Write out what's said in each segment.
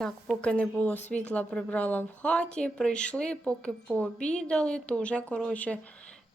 Так, поки не було світла, прибрала в хаті, прийшли, поки пообідали, то вже, коротше,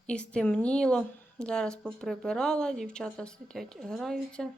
і стемніло. Зараз поприбирала, дівчата сидять, граються.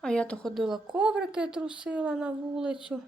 А я то ходила коврики, трусила на вулицю.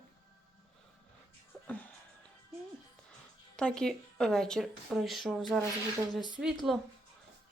Так і вечір пройшов. Зараз буде вже світло.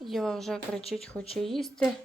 Єва вже кричить, хоче їсти.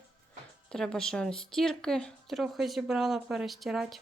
Треба ще стірки трохи зібрала перестирати.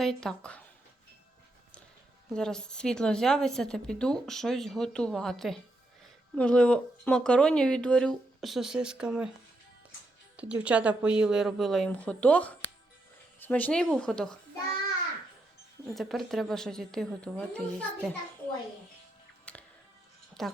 Та й так. Зараз світло з'явиться, та піду щось готувати. Можливо, макаронів відварю сосисками. То дівчата поїли, і робила їм ходох. Смачний був ходох? Да. І тепер треба щось іти готувати Ну, їсти. Так,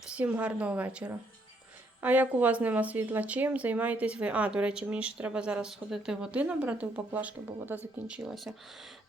всім гарного вечора. А як у вас нема світла, чим займаєтесь ви? А, до речі, мені ще треба зараз сходити води набрати в баклажки, бо вода закінчилася.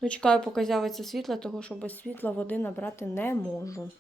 Ну, чекаю, поки з'явиться світло, того що без світла води набрати не можу.